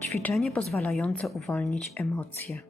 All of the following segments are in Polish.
Ćwiczenie pozwalające uwolnić emocje.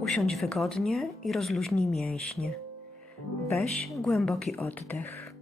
Usiądź wygodnie i rozluźnij mięśnie. Weź głęboki oddech.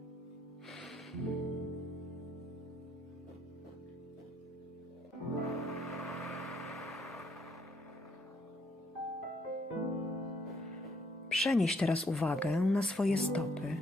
Przenieś teraz uwagę na swoje stopy.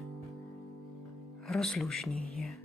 Rozluźnij je.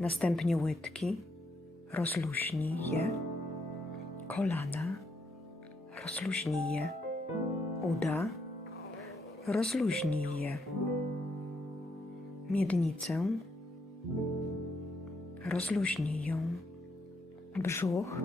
Następnie łydki. Rozluźnij je. Kolana. Rozluźnij je. Uda. Rozluźnij je. Miednicę. Rozluźnij ją. Brzuch.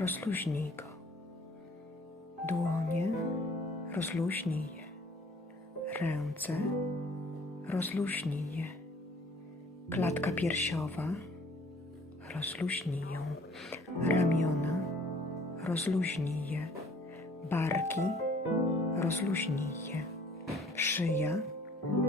Rozluźnij go. Dłonie. Rozluźnij je. Ręce. Rozluźnij je. Klatka piersiowa. Rozluźnij ją. Ramiona. Rozluźnij je. Barki. Rozluźnij je. Szyja.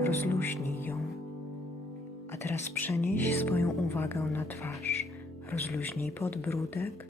Rozluźnij ją. A teraz przenieś swoją uwagę na twarz. Rozluźnij podbródek.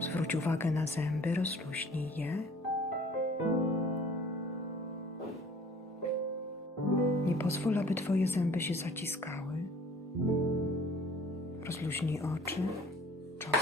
Zwróć uwagę na zęby, rozluźnij je. Nie pozwól, aby Twoje zęby się zaciskały. Rozluźnij oczy, czoło.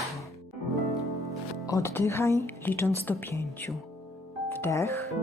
Oddychaj licząc do pięciu. Wdech.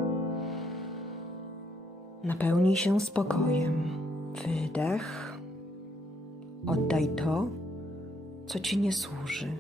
Napełnij się spokojem. Wydech. Oddaj to, co ci nie służy.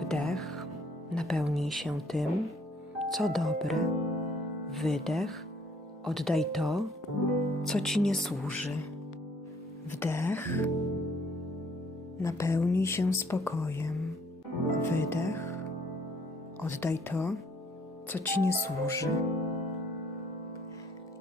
Wdech. Napełnij się tym, co dobre. Wydech. Oddaj to, co ci nie służy. Wdech. Napełnij się spokojem. Wydech. Oddaj to, co ci nie służy.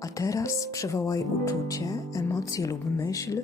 A teraz przywołaj uczucie, emocję lub myśl,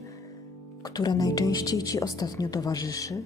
która najczęściej ci ostatnio towarzyszy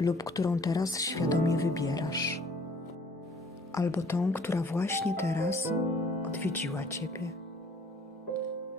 lub którą teraz świadomie wybierasz, albo tą, która właśnie teraz odwiedziła ciebie.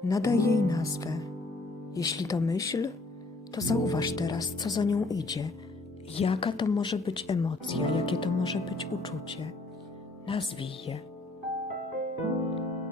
Nadaj jej nazwę. Jeśli to myśl, to zauważ teraz, co za nią idzie, jaka to może być emocja, jakie to może być uczucie. Nazwij je.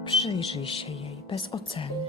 Przyjrzyj się jej bez oceny.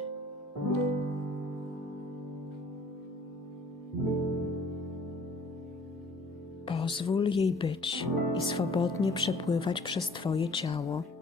Pozwól jej być i swobodnie przepływać przez Twoje ciało.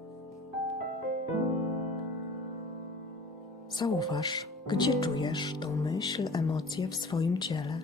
Zauważ, gdzie czujesz tą myśl, emocję w swoim ciele.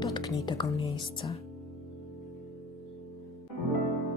Dotknij tego miejsca.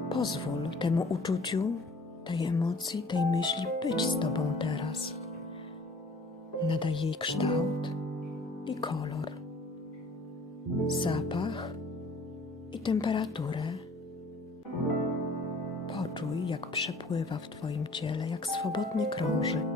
Pozwól temu uczuciu, tej emocji, tej myśli być z Tobą teraz. Nadaj jej kształt i kolor, zapach i temperaturę. Poczuj, jak przepływa w Twoim ciele, jak swobodnie krąży.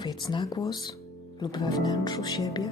Powiedz na głos lub we wnętrzu siebie: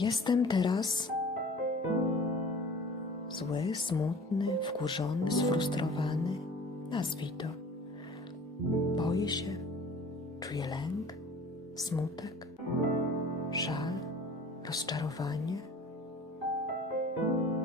Jestem teraz zły, smutny, wkurzony, sfrustrowany. Nazwij to. Boję się, czuję lęk, smutek, żal, rozczarowanie.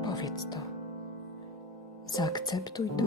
Powiedz to. Zaakceptuj to.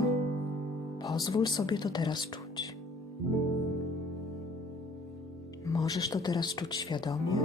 Pozwól sobie to teraz czuć. Możesz to teraz czuć świadomie,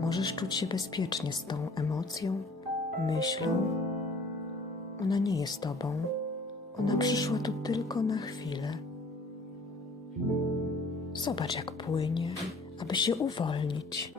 możesz czuć się bezpiecznie z tą emocją, myślą. Ona nie jest tobą, ona przyszła tu tylko na chwilę. Zobacz, jak płynie, aby się uwolnić.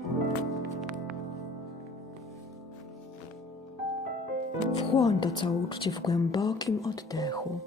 Wchłoń to całe uczucie w głębokim oddechu,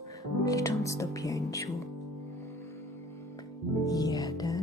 licząc do pięciu. Jeden,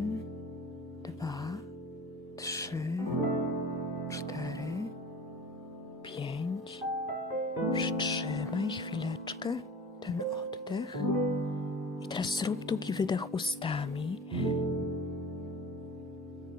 długi wydech ustami,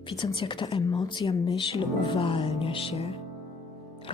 widząc jak ta emocja, myśl uwalnia się,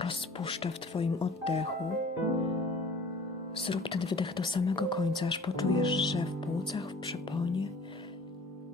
rozpuszcza w Twoim oddechu. Zrób ten wydech do samego końca, aż poczujesz, że w płuc płucach, w przeponie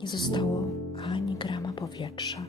nie zostało ani grama powietrza.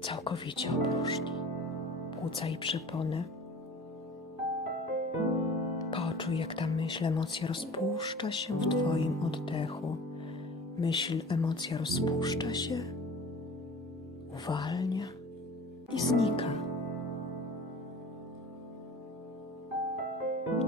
Całkowicie opróżni płuca i przepony. Poczuj, jak ta myśl, emocja rozpuszcza się w Twoim oddechu. Myśl, emocja rozpuszcza się, uwalnia i znika.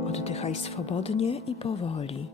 Oddychaj swobodnie i powoli.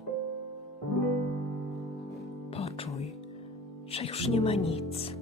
Poczuj, że już nie ma nic,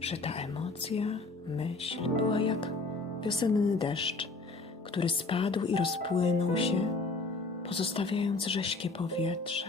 że ta emocja, myśl była jak wiosenny deszcz, który spadł i rozpłynął się, pozostawiając rześkie powietrze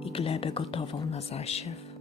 i glebę gotową na zasiew.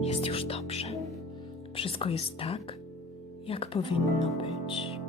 Jest już dobrze. Wszystko jest tak, jak powinno być.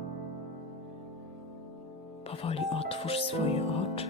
Powoli otwórz swoje oczy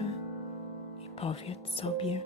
i powiedz sobie: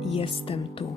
Jestem tu.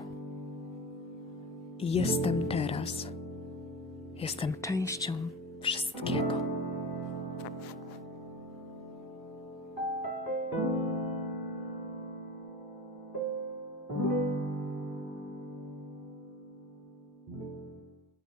Jestem teraz. Jestem częścią wszystkiego.